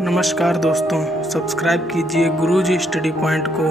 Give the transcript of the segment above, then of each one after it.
नमस्कार दोस्तों सब्सक्राइब कीजिए गुरुजी स्टडी पॉइंट को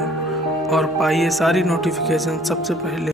और पाइए सारी नोटिफिकेशन सबसे पहले।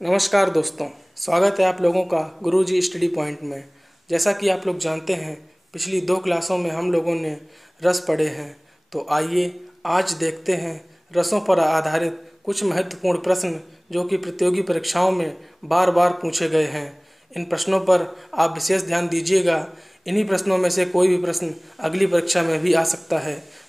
नमस्कार दोस्तों, स्वागत है आप लोगों का गुरुजी स्टडी पॉइंट में। जैसा कि आप लोग जानते हैं, पिछली दो क्लासों में हम लोगों ने रस पढ़े हैं। तो आइए आज देखते हैं रसों पर आधारित कुछ महत्वपूर्ण प्रश्न जो कि प्रतियोगी परीक्षाओं में बार बार पूछे गए हैं। इन प्रश्नों पर आप विशेष ध्यान दीजिएगा। इन्हीं प्रश्नों में से कोई भी प्रश्न अगली परीक्षा में भी आ सकता है।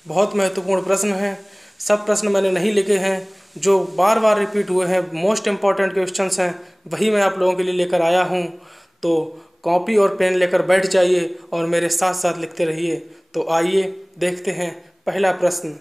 बहुत महत्वपूर्ण प्रश्न हैं। सब प्रश्न मैंने नहीं लिखे हैं। जो बार बार रिपीट हुए हैं मोस्ट इंपॉर्टेंट क्वेश्चन हैं, वही मैं आप लोगों के लिए लेकर आया हूँ। तो कॉपी और पेन लेकर बैठ जाइए और मेरे साथ साथ लिखते रहिए। तो आइए देखते हैं पहला प्रश्न,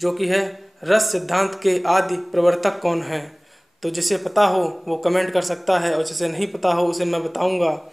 जो कि है, रस सिद्धांत के आदि प्रवर्तक कौन हैं? तो जिसे पता हो, वो कमेंट कर सकता है और जिसे नहीं पता हो, उसे मैं बताऊँगा।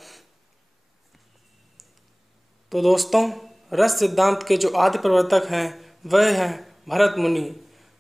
तो दोस्तों, रस सिद्धांत के जो आदि प्रवर्तक हैं, वह हैं भरत मुनि।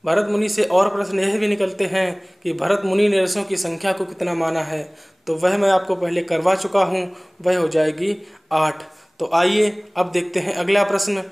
भरत मुनि से और प्रश्न यह भी निकलते हैं कि भरत मुनि ने रसों की संख्या को कितना माना है। तो वह मैं आपको पहले करवा चुका हूँ, वह हो जाएगी आठ। तो आइए अब देखते हैं अगला प्रश्न।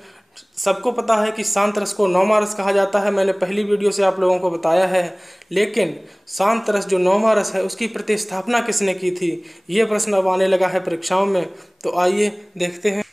सबको पता है कि शांत रस को नौमा रस कहा जाता है, मैंने पहली वीडियो से आप लोगों को बताया है। लेकिन शांत रस जो नौमा रस है, उसकी प्रतिस्थापना किसने की थी? ये प्रश्न अब आने लगा है परीक्षाओं में। तो आइए देखते हैं।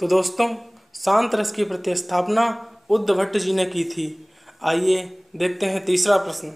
तो दोस्तों, शांत रस की प्रतिस्थापना उद्ध भट्ट जी ने की थी। आइए देखते हैं तीसरा प्रश्न।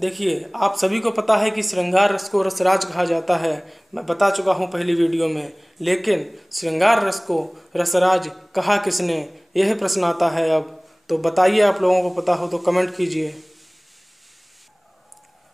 देखिए, आप सभी को पता है कि श्रृंगार रस को रसराज कहा जाता है। मैं बता चुका हूँ पहली वीडियो में। लेकिन श्रृंगार रस को रसराज कहा किसने? यह प्रश्न आता है अब। तो बताइए आप लोगों को पता हो तो कमेंट कीजिए।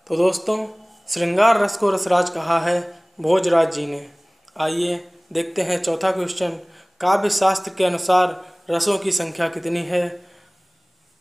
तो दोस्तों, श्रृंगार रस को रसराज कहा है भोजराज जी ने। आइए देखते हैं चौथा क्वेश्चन। काव्य शास्त्र के अनुसार रसों की संख्या कितनी है?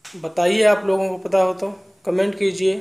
बताइए आप लोगों को पता हो तो कमेंट कीजिए।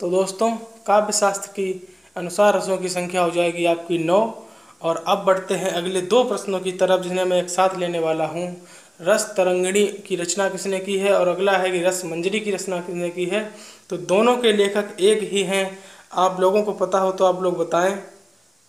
तो दोस्तों काव्य शास्त्र की अनुसार रसों की संख्या हो जाएगी आपकी नौ। और अब बढ़ते हैं अगले दो प्रश्नों की तरफ़, जिन्हें मैं एक साथ लेने वाला हूँ। रस तरंगिणी की रचना किसने की है? और अगला है कि रस मंजरी की रचना किसने की है? तो दोनों के लेखक एक ही हैं। आप लोगों को पता हो तो आप लोग बताएँ।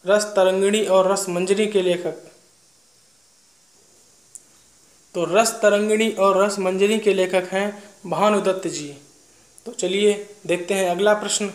रस तरंगिणी और रस मंजरी के लेखक। तो रस तरंगिणी और रस मंजरी के लेखक हैं भानुदत्त जी। तो चलिए देखते हैं अगला प्रश्न।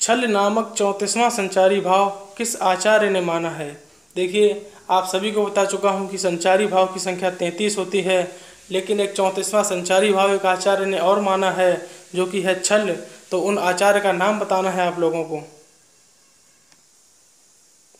छल नामक चौंतीसवां संचारी भाव किस आचार्य ने माना है? देखिए, आप सभी को बता चुका हूँ कि संचारी भाव की संख्या तैंतीस होती है, लेकिन एक चौंतीसवां संचारी भाव एक आचार्य ने और माना है, जो कि है छल। तो उन आचार्य का नाम बताना है आप लोगों को।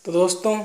तो दोस्तों,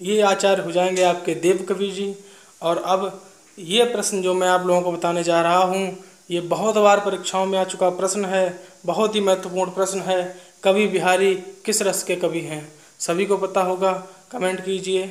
ये आचार्य हो जाएँगे आपके देव कवि जी। और अब ये प्रश्न जो मैं आप लोगों को बताने जा रहा हूँ, ये बहुत बार परीक्षाओं में आ चुका प्रश्न है, बहुत ही महत्वपूर्ण प्रश्न है। कवि बिहारी किस रस के कवि हैं? सभी को पता होगा, कमेंट कीजिए।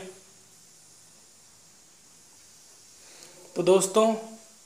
तो दोस्तों,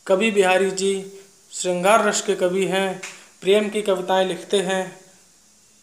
कवि बिहारी जी श्रृंगार रस के कवि हैं, प्रेम की कविताएँ लिखते हैं।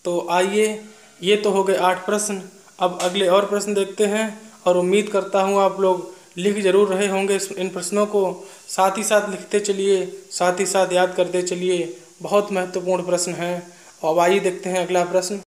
तो आइए, ये तो हो गए आठ प्रश्न। अब अगले और प्रश्न देखते हैं और उम्मीद करता हूँ आप लोग लिख ज़रूर रहे होंगे इन प्रश्नों को। साथ ही साथ लिखते चलिए, साथ ही साथ याद करते चलिए। बहुत महत्वपूर्ण प्रश्न हैं। अब आइए देखते हैं अगला प्रश्न।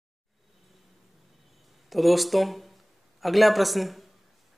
तो दोस्तों, अगला प्रश्न,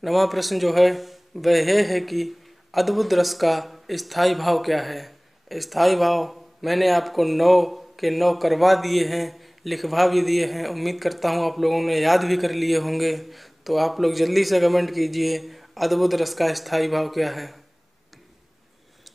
नवा प्रश्न जो है, वह यह है कि अद्भुत रस का स्थायी भाव क्या है? स्थायी भाव मैंने आपको नौ के नौ करवा दिए हैं। लिखवा भी दिए हैं। उम्मीद करता हूँ आप लोगों ने याद भी कर लिए होंगे। तो आप लोग जल्दी से कमेंट कीजिए, अद्भुत रस का स्थायी भाव क्या है?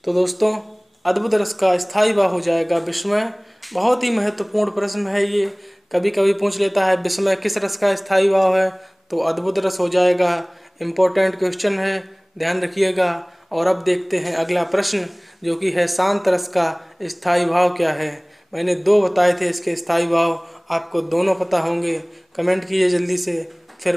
तो दोस्तों, अद्भुत रस का स्थायी भाव हो जाएगा विस्मय। बहुत ही महत्वपूर्ण प्रश्न है ये। कभी कभी पूछ लेता है, विस्मय किस रस का स्थायी भाव है? तो अद्भुत रस हो जाएगा। इम्पोर्टेंट क्वेश्चन है, ध्यान रखिएगा। और अब देखते हैं अगला प्रश्न, जो कि है शांत रस का स्थायी भाव क्या है? मैंने दो बताए थे इसके स्थायी भाव, आपको दोनों पता होंगे। कमेंट कीजिए जल्दी से, फिर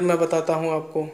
मैं बताता हूँ आपको।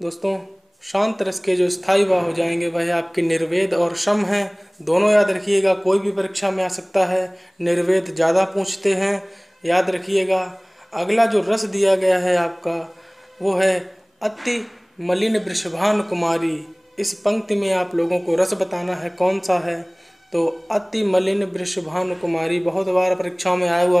दोस्तों, शांत रस के जो स्थायी भाव हो जाएँगे, वह आपके निर्वेद और शम हैं। दोनों याद रखिएगा, कोई भी परीक्षा में आ सकता है। निर्वेद ज़्यादा पूछते हैं, याद रखिएगा। अगला जो रस दिया गया है आपका, वो है अति मलिन वृषभान कुमारी इस पंक्ति में आप लोगों को रस बताना है, कौन सा है? तो अति मलिन वृषभानु कुमारी बहुत बार परीक्षाओं में आया हुआ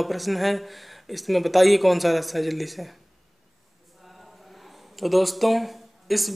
प्रश्न है। इसमें बताइए कौन सा रस है जल्दी से। तो दोस्तों, इस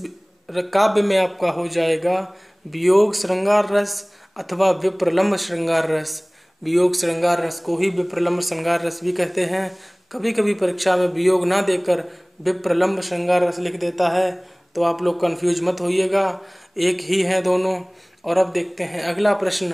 काव्य में आपका हो जाएगा वियोग श्रृंगार रस अथवा विप्रलम्ब श्रृंगार रस। वियोग श्रृंगार रस को ही विप्रलम्ब श्रृंगार रस भी कहते हैं। कभी कभी परीक्षा में वियोग ना देकर विप्रलम्ब श्रृंगार रस लिख देता है। तो आप लोग कंफ्यूज मत होइएगा। एक ही है दोनों। और अब देखते हैं अगला प्रश्न।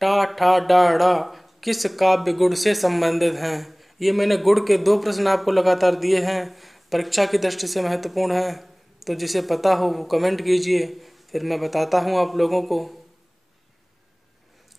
टा, ठा, डा डा किस काव्य गुण से संबंधित हैं? ये मैंने गुड़ के दो प्रश्न आपको लगातार दिए हैं। परीक्षा की दृष्टि से महत्वपूर्ण है। तो जिसे पता हो वो कमेंट कीजिए। फिर मैं बताता हूँ आप लोगों को।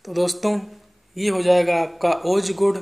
तो दोस्तों, ये हो जाएगा आपका ओज गुड़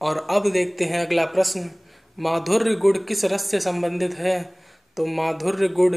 और अब देखते हैं अगला प्रश्न। माधुर्य गुड़ किस रस से संबंधित है? तो माधुर्य गुड़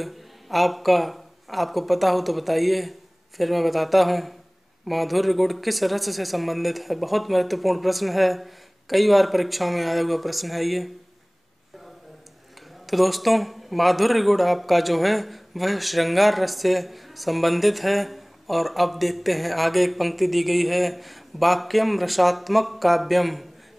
आपका, आपको पता हो तो बताइए। फिर मैं बताता हूँ, माधुर्य गुड़ किस रस से संबंधित है? बहुत महत्वपूर्ण प्रश्न है। कई बार परीक्षाओं में आया हुआ प्रश्न है ये। तो दोस्तों, माधुर्य गुड़ आपका जो है, वह श्रृंगार रस से संबंधित है। और अब देखते हैं, आगे एक पंक्ति दी गई है, वाक्यम रसात्मक काव्यम।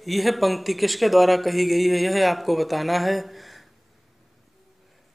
यह पंक्ति किसके द्वारा कही गई है, यह आपको बताना है।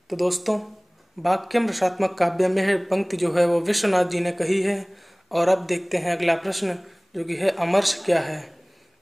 तो दोस्तों वाक्यम रसात्मक काव्य में है। पंक्ति जो है वो विश्वनाथ जी ने कही है। और अब देखते हैं अगला प्रश्न, जो कि है अमर्ष क्या है?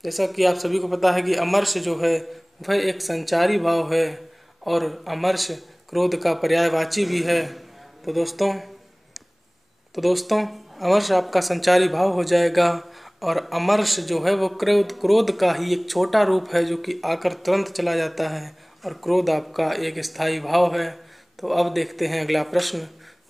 जैसा कि आप सभी को पता है कि अमर्ष जो है, वह एक संचारी भाव है। और अमर्ष क्रोध का पर्यायवाची भी है। तो दोस्तों तो दोस्तों, अमर्ष आपका संचारी भाव हो जाएगा। और अमर्ष जो है वो क्रोध क्रोध का ही एक छोटा रूप है, जो कि आकर तुरंत चला जाता है। और क्रोध आपका एक स्थायी भाव है। तो अब देखते हैं अगला प्रश्न,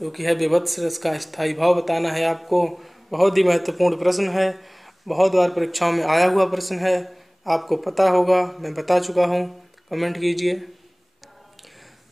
जो कि है विभत्स रस का स्थायी भाव बताना है आपको। बहुत ही महत्वपूर्ण प्रश्न है, बहुत बार परीक्षाओं में आया हुआ प्रश्न है, आपको पता होगा, मैं बता चुका हूँ, कमेंट कीजिए।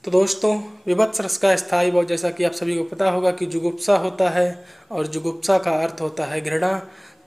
तो दोस्तों, विभत्स रस का स्थायी भाव, जैसा कि आप सभी को पता होगा कि जुगुप्सा होता है, और जुगुप्सा का अर्थ होता है घृणा।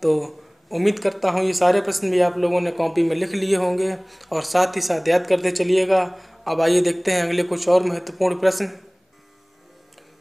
तो उम्मीद करता हूँ ये सारे प्रश्न भी आप लोगों ने कॉपी में लिख लिए होंगे, और साथ ही साथ याद करते चलिएगा। अब आइए देखते हैं अगले कुछ और महत्वपूर्ण प्रश्न।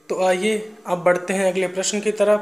तो आइए अब बढ़ते हैं अगले प्रश्न की तरफ़,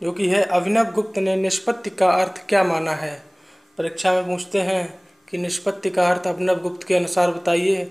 जो कि है, अभिनव गुप्त ने निष्पत्ति का अर्थ क्या माना है? परीक्षा में पूछते हैं कि निष्पत्ति का अर्थ अभिनव गुप्त के अनुसार बताइए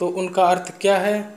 तो उनका अर्थ क्या है?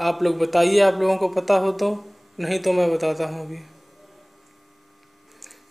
आप लोग बताइए, आप लोगों को पता हो तो नहीं तो मैं बताता हूँ अभी।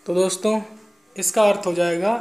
तो दोस्तों, इसका अर्थ हो जाएगा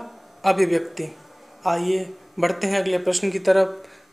अभिव्यक्ति। आइए बढ़ते हैं अगले प्रश्न की तरफ़,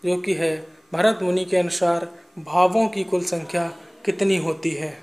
जो कि है भरत मुनि के अनुसार भावों की कुल संख्या कितनी होती है?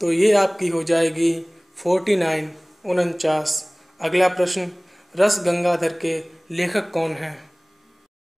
तो ये आपकी हो जाएगी फोर्टी नाइन, उनचास। अगला प्रश्न, रस गंगाधर के लेखक कौन हैं?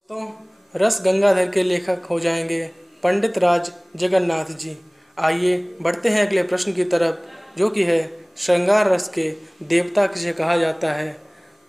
तो रस गंगाधर के लेखक हो जाएँगे पंडित राज जगन्नाथ जी। आइए बढ़ते हैं अगले प्रश्न की तरफ़, जो कि है श्रृंगार रस के देवता किसे कहा जाता है?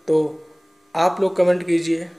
तो आप लोग कमेंट कीजिए।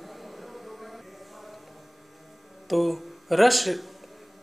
तो रस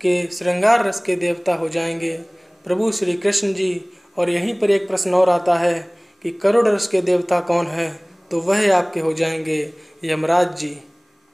के, श्रृंगार रस के देवता हो जाएँगे। प्रभु श्री कृष्ण जी, और यहीं पर एक प्रश्न और आता है कि करोड़ रस के देवता कौन है? तो वह आपके हो जाएँगे यमराज जी।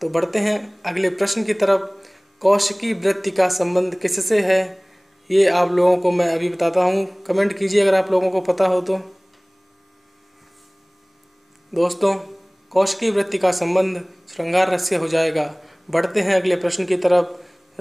तो बढ़ते हैं अगले प्रश्न की तरफ़। कौशिकी वृत्ति का संबंध किससे है? ये आप लोगों को मैं अभी बताता हूँ। कमेंट कीजिए अगर आप लोगों को पता हो तो। दोस्तों, कौशिकी वृत्ति का संबंध श्रृंगार रस से हो जाएगा। बढ़ते हैं अगले प्रश्न की तरफ़।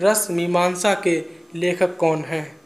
रस मीमांसा के लेखक कौन हैं?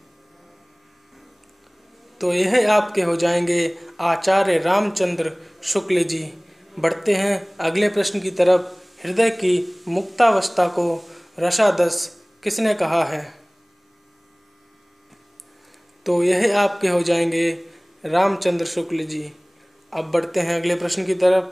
तो यह आपके हो जाएँगे आचार्य रामचंद्र शुक्ल जी। बढ़ते हैं अगले प्रश्न की तरफ़। हृदय की मुक्तावस्था को रसादस किसने कहा है? तो यह आपके हो जाएँगे रामचंद्र शुक्ल जी। अब बढ़ते हैं अगले प्रश्न की तरफ़।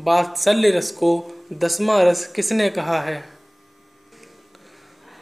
बात्सल्य रस को दसवा रस किसने कहा है?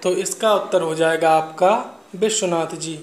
तो इसका उत्तर हो जाएगा आपका विश्वनाथ जी।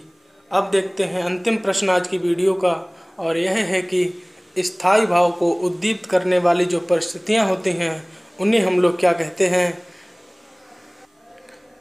अब देखते हैं अंतिम प्रश्न आज की वीडियो का, और यह है कि स्थायी भाव को उद्दीप्त करने वाली जो परिस्थितियाँ होती हैं, उन्हें हम लोग क्या कहते हैं?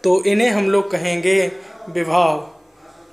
तो इन्हें हम लोग कहेंगे विभाव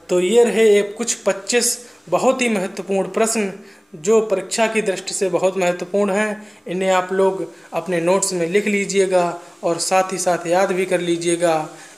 तो ये रहे एक कुछ 25 बहुत ही महत्वपूर्ण प्रश्न, जो परीक्षा की दृष्टि से बहुत महत्वपूर्ण हैं। इन्हें आप लोग अपने नोट्स में लिख लीजिएगा और साथ ही साथ याद भी कर लीजिएगा।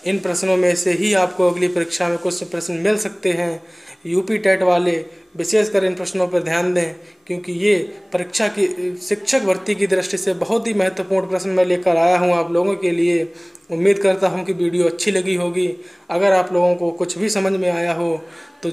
इन प्रश्नों में से ही आपको अगली परीक्षा में कुछ प्रश्न मिल सकते हैं। यूपी टेट वाले विशेषकर इन प्रश्नों पर ध्यान दें, क्योंकि ये परीक्षा की, शिक्षक भर्ती की दृष्टि से बहुत ही महत्वपूर्ण प्रश्न मैं लेकर आया हूँ आप लोगों के लिए। उम्मीद करता हूँ कि वीडियो अच्छी लगी होगी। अगर आप लोगों को कुछ भी समझ में आया हो तो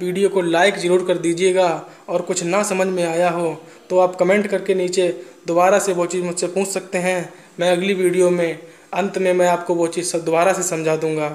वीडियो को लाइक ज़रूर कर दीजिएगा, और कुछ ना समझ में आया हो तो आप कमेंट करके नीचे दोबारा से वो चीज़ मुझसे पूछ सकते हैं। मैं अगली वीडियो में अंत में मैं आपको वो चीज़ सब दोबारा से समझा दूँगा।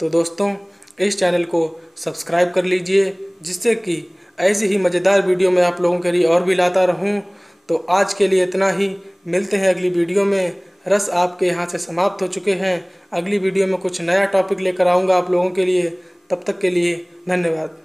तो दोस्तों, इस चैनल को सब्सक्राइब कर लीजिए, जिससे कि ऐसी ही मज़ेदार वीडियो मैं आप लोगों के लिए और भी लाता रहूँ। तो आज के लिए इतना ही। मिलते हैं अगली वीडियो में। रस आपके यहाँ से समाप्त हो चुके हैं। अगली वीडियो में कुछ नया टॉपिक लेकर आऊँगा आप लोगों के लिए। तब तक के लिए धन्यवाद।